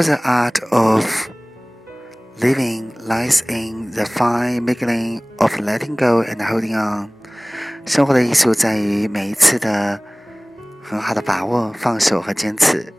For the art of living lies in the fine mingling of letting go and holding on。生活的艺术在于每一次的很好的把握、放手和坚持。